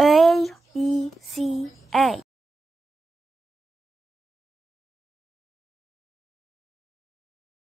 A B C A.